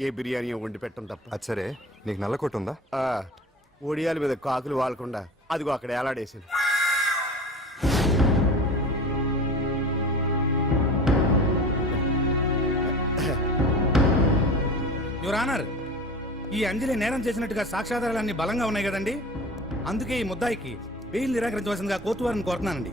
ఏ బిర్యానీ వండి పెట్టడం తప్ప. అది సరే. నీకు నల్ల కొట్టు ఉందా? ఆ, ఒడియాల మీద కాకులు వాలకుండా అదిగో అక్కడ ఏలాడేసింది. యువర్ ఆనర్ ఈ అంజలి నేరం చేసినట్టుగా సాక్ష్యాధారాలన్నీ బలంగా ఉన్నాయి కదండి? అందుకే ఈ ముద్దాయికి బెయిల్ నిరాకరించవలసిందిగా కోర్టు వారిని కోరుతున్నానండి.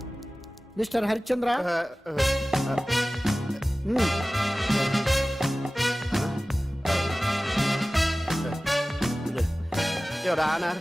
మిస్టర్ హరిశ్చంద్ర? ఆ, ఆ, మ్మ్. ఎవరు ఆనర్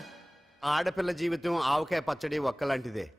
ఆడపిల్ల జీవితం ఆవకాయ పచ్చడి ఒక్కలాంటిదే.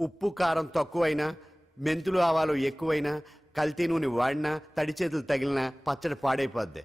ఉప్పు కారం తక్కువైనా మెంతులు ఆవాలు ఎక్కువైనా కల్తీ నూనె వాడినా తడి చేతులు తగిలినా పచ్చడి పాడైపోద్ది.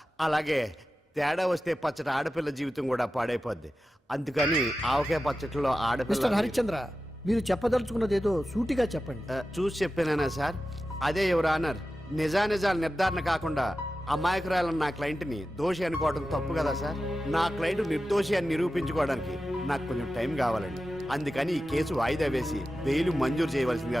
అలాగే తేడా వస్తే పచ్చడి ఆడపిల్ల జీవితం కూడా పాడైపోద్ది. అందుకని ఆవకాయ పచ్చడిలో మిస్టర్ ఆడపిల్ల హరిశ్చంద్ర మీరు చెప్పదలుచుకున్నది ఏదో సూటిగా చెప్పండి. ఆ, చూసి చెప్పానా సార్? అదే ఎవరు ఆనర్. నిజానిజాలు నిర్ధారణ కాకుండా అమాయకురాలన్న నా క్లయింట్ని దోషి అనుకోవడం తప్పు కదా సార్? నా క్లయింట్ నిర్దోషి అని నిరూపించుకోవడానికి నాకు కొంచెం టైం కావాలండి. అందుకని ఈ కేసు వాయిదా వేసి బెయిల్ మంజూరు చేయవలసిందిగా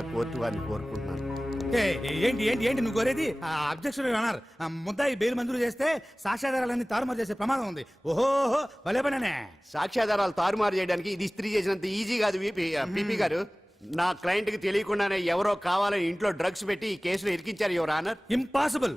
కోర్టు వారిని కోరుకుంటున్నాను. ఏ, ఏంటి ఏంటి ఏంటి నువ్వు కోరేది? అబ్జెక్షన్ అన్నారు. ముద్దాయి బెయిల్ మంజూరు చేస్తే సాక్ష్యాధారాలన్నీ తారుమారు చేసే ప్రమాదం ఉంది. ఓహోహో భలే పనేనే. సాక్ష్యాధారాలు తారుమారు చేయడానికి ఇది ఇస్త్రీ చేసినంత ఈజీ కాదు పిపి గారు. నా క్లయింట్కి తెలియకుండానే ఎవరో కావాలని ఇంట్లో డ్రగ్స్ పెట్టి ఈ కేసులో ఇరికించారు ఎవరు ఆనర్. ఇంపాసిబుల్.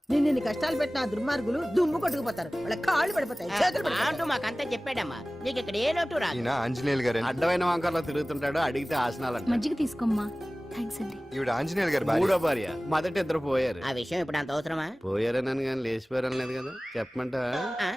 నిన్ను ఇన్ని కష్టాలు పెట్టిన దుర్మార్గులు దుమ్ము కొట్టుకుపోతారు. వాళ్ళ కాళ్ళు పడిపోతాయి చేతులు పడిపోతాయి. మాకంతా చెప్పాడమ్మా. నీకు ఇక్కడ ఏ లోటు రాదు. ఈయన ఆంజనేయులు గారు అడ్డమైన వంకర్లో తిరుగుతుంటాడు అడిగితే ఆసనాలంట మజ్జిగ తీసుకోమ్మా. థ్యాంక్స్ అండి. ఈవిడ ఆంజనేయులు గారు భార్య. మూడో భార్య. మొదట ఇద్దరు పోయారు. ఆ విషయం ఇప్పుడు అంత అవసరమా? పోయారనని కానీ లేచిపోయారని లేదు కదా. చెప్పమంట? ఆ?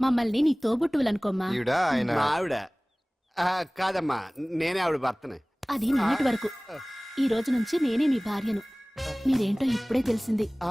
మమ్మల్ని నీ తోబుట్టువులు అనుకోమ్మా ఈవిడ ఆయన మా ఆవిడ. ఆ, కాదమ్మా. నేనే ఆవిడ భర్తనే. అది నిన్నటి వరకు. ఈ రోజు నుంచి నేనే మీ భార్యను. మీరేంటో ఇప్పుడే తెలిసింది. ఆ,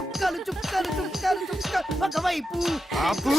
చుక్కలు చుక్కలు చుక్కలు చుక్కలు. ఒకవైపు ఆపు!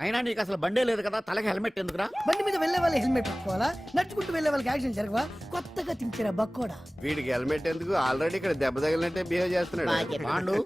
అయినా నీకు అసలు బండే లేదు కదా తలకి హెల్మెట్ ఎందుకురా? బండి మీద వెళ్ళే వాళ్ళు హెల్మెట్ పెట్టుకోవాలా? నడుచుకుంటూ వెళ్ళే వాళ్ళకి యాక్సిడెంట్ జరగవా? కొత్తగా తింటారా బక్కోడా? వీడికి హెల్మెట్ ఎందుకు? ఆల్రెడీ ఇక్కడ దెబ్బ తగిలినట్టే బిహేవ్ చేస్తున్నాడు. పాండు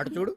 అటు చూడు?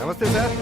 నమస్తే సార్.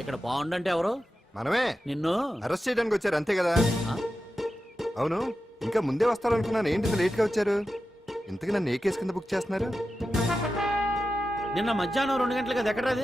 ఇక్కడ పాండు అంటే ఎవరు? మనమే? నిన్ను? అరెస్ట్ చేయడానికి వచ్చారు అంతే కదా? అవును ఇంకా ముందే వస్తారనుకున్నాను. ఏంటి లేట్గా వచ్చారు? ఇంతకు నన్ను ఏ కేసు కింద బుక్ చేస్తున్నారు? నిన్న మధ్యాహ్నం రెండు గంటలకు అది ఎక్కడది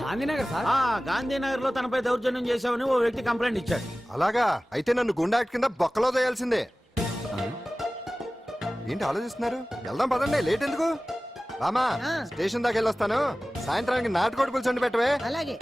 ఆ, గాంధీనగర్లో తనపై దౌర్జన్యం చేశామని ఓ వ్యక్తి కంప్లైంట్ ఇచ్చాడు. అలాగా? అయితే నన్ను గుండా కింద బొక్కలో చేయాల్సిందే ఏంటి ఆలోచిస్తున్నారు? వెళ్దాం పదండి లేట్ ఎందుకు? రామా. స్టేషన్ దాకా వెళ్ళొస్తాను. సాయంత్రానికి నాటుకోడి పులుసు పెట్టవే. అలాగే.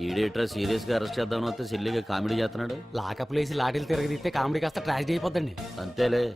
ఈడేట్రా సీరియస్గా అరెస్ట్ చేద్దామని వస్తే సిల్లిగా కామెడీ చేస్తున్నాడు. లాకప్ లేసి లాఠీలు తిరగదీస్తే కామెడీ కాస్త ట్రాజడీ అయిపోద్దండి. అంతేలే.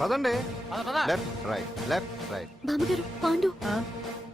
పదండి. పద, పద. Left right left right. బామ్మగారు పాండు. ఆ,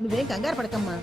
నువ్వేం కంగారు పడకమ్మా.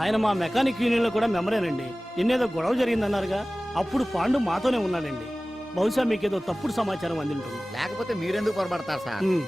ఆయన మా మెకానిక్ యూనియన్లో కూడా మెంబరేనండి నిన్నేదో గొడవ జరిగిందన్నారుగా అప్పుడు పాండు మాతోనే ఉన్నాడండి. బహుశా మీకేదో తప్పుడు సమాచారం అందింటుంది. లేకపోతే మీరెందుకు పొరపడతారు సార్? ఉమ్.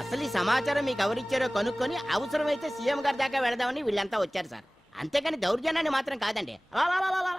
అసలు ఈ సమాచారం మీకు ఎవరిచ్చారో కనుక్కొని అవసరమైతే సీఎం గారి దాకా వెళదామని వీళ్ళంతా వచ్చారు సార్. అంతేకాని దౌర్జన్యాన్ని మాత్రం కాదండి. లా, లా, లా, లా, లా.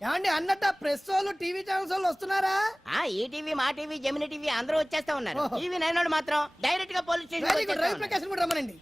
ఏమండి అన్నట్ట ప్రెస్ వాళ్ళు టీవీ ఛానల్స్ వాళ్ళు వస్తున్నారా? ఆ ఈ టీవీ మా టీవీ జమిని టీవీ అందరూ వచ్చేస్తా ఉన్నారు. టీవీ నైన్ మాత్రం డైరెక్ట్గా police very good Ravi station Prakasam కూడా రమ్మనండి.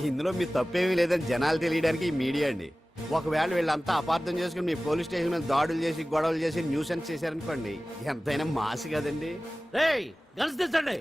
ఇందులో మీ తప్పేమీ లేదని జనాలు తెలియడానికి ఈ మీడియా అండి. ఒకవేళ వీళ్ళంతా అపార్థం చేసుకుని మీ పోలీస్ స్టేషన్ మీద దాడులు చేసి గొడవలు చేసి న్యూసెన్స్ చేశారనుకోండి ఎంతైనా మాసి కదండి. రేయ్ గన్స్ తెచ్చండి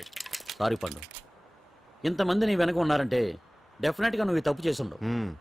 సారీ పండు. ఇంతమంది నీ వెనక ఉన్నారంటే డెఫినెట్గా నువ్వు ఈ తప్పు చేసి ఉండవు మ్మ్.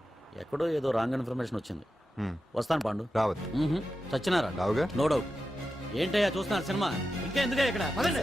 ఎక్కడో ఏదో రాంగ్ ఇన్ఫర్మేషన్ వచ్చింది. మ్మ్. వస్తాను పాండు. రావద్దు. మ్మ్హ. చచ్చినారా? రావుగా. No doubt. ఏంటయ్యా చూస్తున్నారు సినిమా? ఇంకా ఎందుకే ఇక్కడ? పదండి.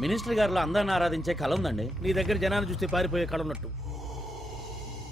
మినిస్టర్ గారిలో అందరిని ఆరాధించే కళ ఉందండి. నీ దగ్గర జనాన్ని చూస్తే పారిపోయే కళ ఉన్నట్టు.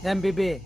ఎంబీబీ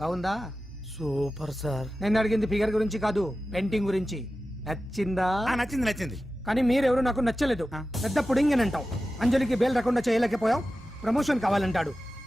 బాగుందా? Super sir. నేను అడిగింది ఫిగర్ గురించి కాదు పెయింటింగ్ గురించి. నచ్చిందా? ఆ, నచ్చింది నచ్చింది. కానీ మీరెవరు నాకు నచ్చలేదు. పెద్ద పుడింగ్ అని అంటావు అంజలికి బెయిల్ రాకుండా చేయలేకపోయావు. ప్రమోషన్ కావాలంటాడు.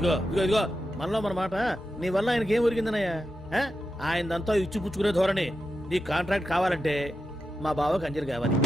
ఇదిగో ఇదిగో ఇదిగో మనలో మన మాట. నీ వల్ల ఆయనకి ఏం ఒరిగిందనయ్యా ఆ? ఆయనదంతా ఇచ్చిపుచ్చుకునే ధోరణి. నీ కాంట్రాక్ట్ కావాలంటే మా బావకి అంజలి కావాలి.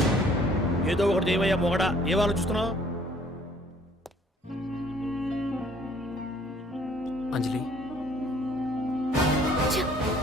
ఏదో ఒకటి ఏమయ్యా మొగడా. ఏం ఆలోచిస్తున్నావు? అంజలి.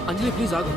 అంజలి ప్లీజ్ ఆగు.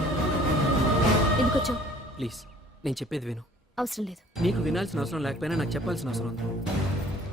ఎందుకు వచ్చావు? ప్లీజ్ నేను చెప్పేది విను. అవసరం లేదు. నీకు వినాల్సిన అవసరం లేకపోయినా నాకు చెప్పాల్సిన అవసరం ఉంది.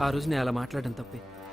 ఆ రోజు నేను అలా మాట్లాడడం తప్పే.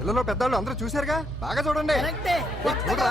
పిల్లలు పెద్దవాళ్ళు అందరూ చూశారుగా? బాగా చూడండి. చూడరా?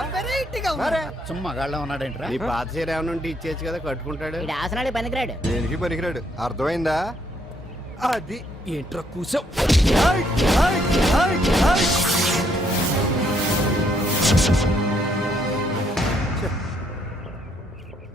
మరే. సుమ్మ గాళ్ళ ఉన్నాడేంట్రా? నీ పాత చీర ఏమైనా ఉంటే కదా కట్టుకుంటాడు. ఇది ఆసనాలు పనికిరాడు. దేనికి పనికిరాడు? అర్థమైందా? అది ఏంట్రా కూసావు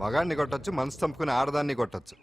మగాడిని కొట్టొచ్చు మనసు చంపుకుని ఆడదాన్ని కొట్టొచ్చు.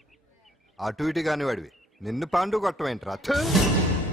అటు ఇటు కాని వాడివి నిన్ను పాండు కొట్టమేంట్రా!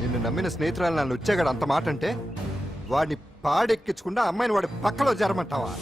నిన్ను నమ్మిన స్నేహితురాలు నన్ను వచ్చాగాడు అంత మాట అంటే వాడిని పాడెక్కించకుండా అమ్మాయిని వాడి పక్కలో జరమంటావా?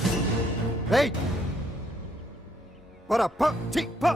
రేయ్ పోరా, పో, ఛీ, పో.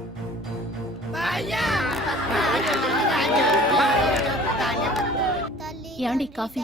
ఏమండి కాఫీ?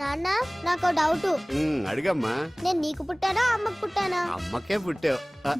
నాన్న నాకు డౌట్. ఉమ్, అడిగమ్మా. నేను నీకు పుట్టానా అమ్మకు పుట్టానా? అమ్మకే పుట్టావు. ఆ,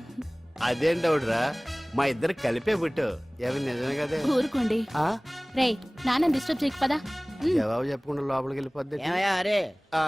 అదేం డౌడ్రా మా ఇద్దరు కలిపే పుట్టావు ఏమి నిజమే కదే? ఊరుకోండి. ఆ? రే నాన్న డిస్టర్బ్ చేయకు పదా. జవాబు చెప్పకుండా లోపలికి వెళ్ళిపోద్ది. ఏమయ్యా అరే ఆ,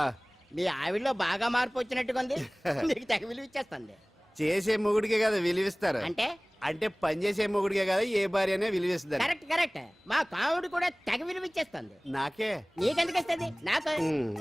మీ ఆవిడలో బాగా మార్పు వచ్చినట్టుగా ఉంది. నీకు తెగ విలువ ఇచ్చేస్తుంది చేసే మొగుడికే కదా విలువిస్తారు. అంటే? అంటే పని చేసే మొగుడికే కదా ఏ భార్య అనే విలువిస్తారు కరెక్ట్ కరెక్ట్. మా కాముడు కూడా తెగ విలువ ఇచ్చేస్తుంది. నాకే? నీకెందుకు ఇస్తుంది? నాకు?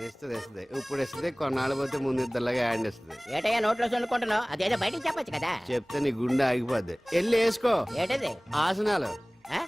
ఇస్తుంది ఇస్తుంది. ఇప్పుడు ఇస్తుంది కొన్నాళ్ళు పోతే ముందు ఇద్దరులాగా హ్యాండ్ ఇస్తుంది. ఏటయ్యా నోట్లో చల్లుకుంటున్నావు అదేదో బయటికి చెప్పొచ్చు కదా. చెప్తే నీ గుండె ఆగిపోద్ది. వెళ్ళి వేసుకో. ఏటది? ఆసనాలు?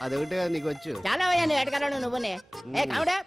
అదొకటి కదా నీకు వచ్చు. చాలా అయ్యా నువ్వు ఎడగలను నువ్వునే. ఏ కాముడా?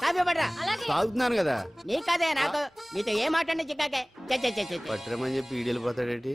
కాఫీ పడరా? తాగుతున్నాను కదా. నీ కదే నాకు. నీతో ఏ మాట్లాడి చిక్కాకే. చే చే, చే, చే, చే. పట్టరమని చెప్పి ఈడు వెళ్ళిపోతాడేటి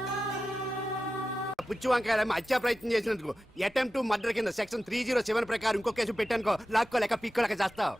పుచ్చు వంకాయ హత్యా ప్రయత్నం చేసినందుకు అటెంప్ట్ టు మర్డర్ కింద సెక్షన్ త్రీ జీరో సెవెన్ ప్రకారం ఇంకో కేసు పెట్టానుకో లాక్కోలేక పిక్కోలేక చేస్తావు.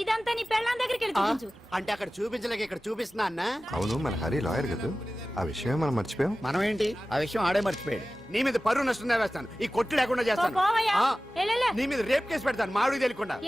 ఇదంతా నీ పెళ్ళాం దగ్గరికి వెళ్ళి చూపించు. అంటే అక్కడ చూపించలేక ఇక్కడ చూపిస్తున్నా అన్న? అవును మన హరి లాయర్ కదా. ఆ విషయమే మనం మర్చిపోయాం. మనం ఏంటి? ఆ విషయం ఆడే మర్చిపోయాడు. నీ మీద పరువు నష్టం వేస్తాను ఈ కొట్టు లేకుండా చేస్తాను. ఆ, నీ మీద రేప్ కేసు పెడతాను. మాడు తెలియకుండా.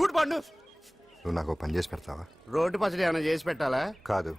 చూడు పండు నువ్వు. నాకు పని చేసి పెడతావా? రోడ్డు పచ్చడి ఏమైనా చేసి పెట్టాలా? కాదు.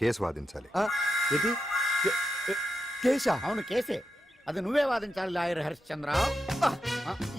కేసు వాదించాలి. కేసా? అవును కేసే. అది నువ్వే వాదించాలి లాయర్ హరిశ్చంద్ర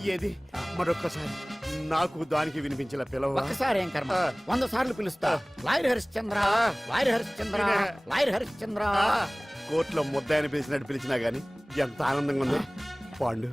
ఏది? మరొక్కసారి. నాకు దానికి వినిపించిన పిలవ? ఒక్కసారి ఏం కర్మ. వంద సార్లు పిలుస్తా. Lawyer Harishchandra. Lawyer Harishchandra. Lawyer Harishchandra కోర్టులో ముద్దాయని పిలిచినట్టు పిలిచినా గాని ఎంత ఆనందంగా ఉంది. పాండు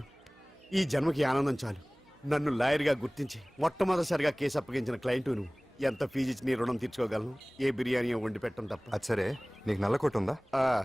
ఈ జన్మకి ఆనందం చాలు. నన్ను లాయర్గా గుర్తించి మొట్టమొదటిసారిగా కేసు అప్పగించిన క్లయింట్ నువ్వు. ఎంత ఫీజు ఇచ్చి నీ రుణం తీర్చుకోగలను? ఏ బిర్యానీ వండి పెట్టడం తప్ప. అది సరే. నీకు నల్ల కొట్టు ఉందా? ఆ,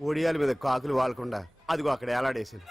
ఒడియాల మీద కాకులు వాలకుండా అదిగో అక్కడ ఏలాడేసింది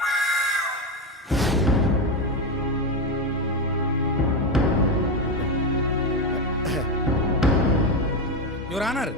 యువర్ ఆనర్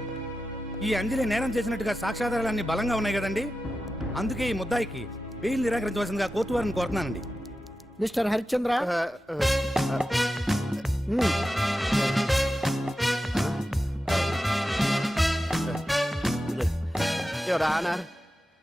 ఈ అంజలి నేరం చేసినట్టుగా సాక్ష్యాధారాలన్నీ బలంగా ఉన్నాయి కదండి? అందుకే ఈ ముద్దాయికి బెయిల్ నిరాకరించవలసిందిగా కోర్టు వారిని కోరుతున్నానండి. మిస్టర్ హరిశ్చంద్ర? ఆ, ఆ, మ్మ్. యువర్ ఆనర్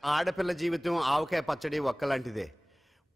ఆడపిల్ల జీవితం ఆవకాయ పచ్చడి ఒక్కలాంటిదే.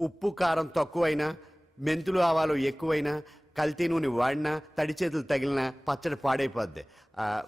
ఉప్పు కారం తక్కువైనా మెంతులు ఆవాలు ఎక్కువైనా కల్తీ నూనె వాడినా తడి చేతులు తగిలినా పచ్చడి పాడైపోద్ది. ఆ,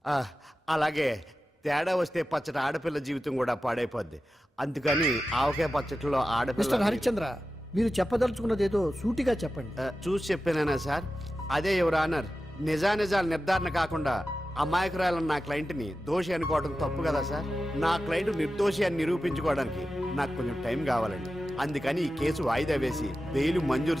ఆ, అలాగే తేడా వస్తే పచ్చడి ఆడపిల్ల జీవితం కూడా పాడైపోద్ది. అందుకని ఆవకాయ పచ్చడిలో మిస్టర్ ఆడపిల్ల హరిశ్చంద్ర మీరు చెప్పదలుచుకున్నది ఏదో సూటిగా చెప్పండి. ఆ, చూసి చెప్పానా సార్? అదే ఎవరు ఆనర్. నిజానిజాలు నిర్ధారణ కాకుండా అమాయకురాలన్న నా క్లయింట్ని దోషి అనుకోవడం తప్పు కదా సార్? నా క్లయింట్ నిర్దోషి అని నిరూపించుకోవడానికి నాకు కొంచెం టైం కావాలండి. అందుకని ఈ కేసు వాయిదా వేసి బెయిల్ మంజూరు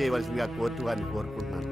చేయవలసిందిగా కోర్టు వారిని కోరుకుంటున్నాను.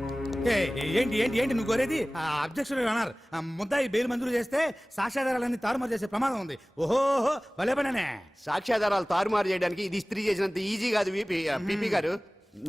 ఏంటి ఏంటి ఏంటి నువ్వు కోరేది? అబ్జెక్షన్ అన్నారు. ముద్దాయి బెయిల్ మంజూరు చేస్తే సాక్ష్యాధారాలన్నీ తారుమారు చేసే ప్రమాదం ఉంది. ఓహో భలే పనేనే. సాక్ష్యాధారాలు తారుమారు చేయడానికి ఇది ఇస్త్రీ చేసినంత ఈజీ కాదు పిపి గారు.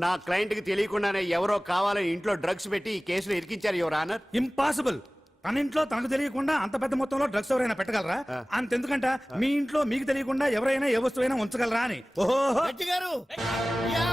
నా క్లయింట్కి తెలియకుండానే ఎవరో కావాలని ఇంట్లో డ్రగ్స్ పెట్టి ఈ కేసులో ఇరికించారు యువర్ ఆనర్. ఇంపాసిబుల్. తన ఇంట్లో తనకు తెలియకుండా అంత పెద్ద మొత్తంలో డ్రగ్స్ ఎవరైనా పెట్టగలరా? అంతెందుకంట మీ ఇంట్లో మీకు తెలియకుండా ఎవరైనా ఏ వస్తువైనా ఉంచగలరా అని? ఓహో! గట్టి గారు! అయ్యా,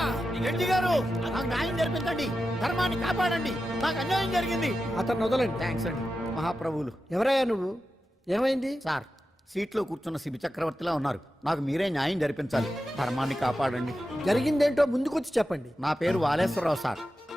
గట్టి గారు! నాకు న్యాయం జరిపించండి. ధర్మాన్ని కాపాడండి. నాకు అన్యాయం జరిగింది. అతను వదలండి. థ్యాంక్స్ అండి. మహాప్రభువులు. ఎవరయ్యా నువ్వు? ఏమైంది? సార్ సీట్లో కూర్చున్న శిబి చక్రవర్తిలా ఉన్నారు. నాకు మీరే న్యాయం జరిపించాలి. ధర్మాన్ని కాపాడండి. జరిగిందేంటో ముందుకొచ్చి చెప్పండి. నా పేరు వాలేశ్వరరావు సార్.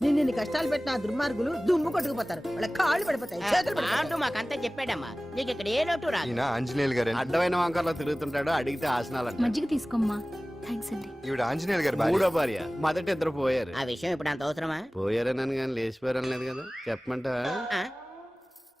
నిన్ను ఇన్ని కష్టాలు పెట్టిన ఆ దుర్మార్గులు దుమ్ము కొట్టుకుపోతారు. వాళ్ళ కాళ్ళు పడిపోతాయి చేతులు పడిపోతాయి. అంటూ మాకంతా చెప్పాడమ్మా. నీకు ఇక్కడ ఏ లోటు రాదు. ఈయన ఆంజనేయులు గారు అడ్డమైన వంకర్లో తిరుగుతుంటాడు అడిగితే ఆసనాలు మజ్జిగ తీసుకోమ్మా. థ్యాంక్స్ అండి. ఈవిడ ఆంజనేయులు గారు భార్య. మూడో భార్య. మొదట ఇద్దరు పోయారు. ఆ విషయం ఇప్పుడు అంత అవసరమా? పోయారనని కానీ లేచిపోయారని లేదు కదా. చెప్పమంటా ఆ?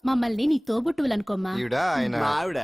మమ్మల్ని నీ తోబుట్టువులనుకోమ్మా ఈవిడ ఆయన మా ఆవిడ.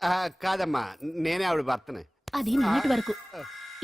ఆ, కాదమ్మా. నేనే ఆవిడ భర్తనే. అది నిన్నటి వరకు.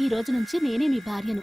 ఈ రోజు నుంచి నేనే మీ భార్యను.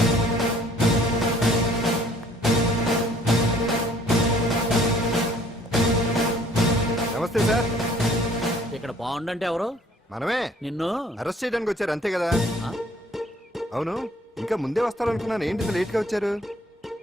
నమస్తే సార్? ఇక్కడ బాగుండంటే ఎవరు? మనమే. నిన్ను? అరెస్ట్ చేయడానికి వచ్చారు అంతే కదా? అవును ఇంకా ముందే వస్తారనుకున్నాను. ఏంటి ఇంత లేట్గా వచ్చారు?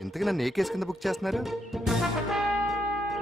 ఇంతకు నన్ను ఏ కేసు కింద బుక్ చేస్తున్నారు?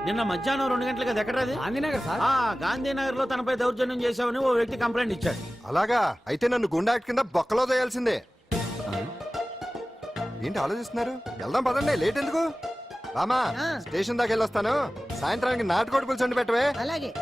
నిన్న మధ్యాహ్నం రెండు గంటలకు అది ఎక్కడది గాంధీనగర్ సార్. ఆ గాంధీనగర్లో తనపై దౌర్జన్యం చేశావని ఓ వ్యక్తి కంప్లైంట్ ఇచ్చాడు. అలాగా? అయితే నన్ను గుండా కింద బొక్కలో చేయాల్సిందే ఏంటి ఆలోచిస్తున్నారు? వెళ్దాం పదండి లేట్ ఎందుకు? రామా. స్టేషన్ దాకా వెళ్ళొస్తాను. సాయంత్రానికి నాటుకోడి పులుసు వండి పెట్టవే. అలాగే.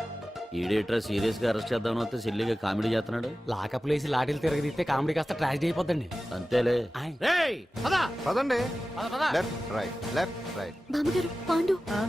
ఈడేట్రా సీరియస్గా అరెస్ట్ చేద్దామని వస్తే సిల్లిగా కామెడీ చేస్తున్నాడు. లాకప్ లేసి లాఠీలు తిరగదీస్తే కామెడీ కాస్త ట్రాజడీ అయిపోద్దండి అంతేలే. పదండి. Left right left right. బామ్మగారు పాండు. ఆ?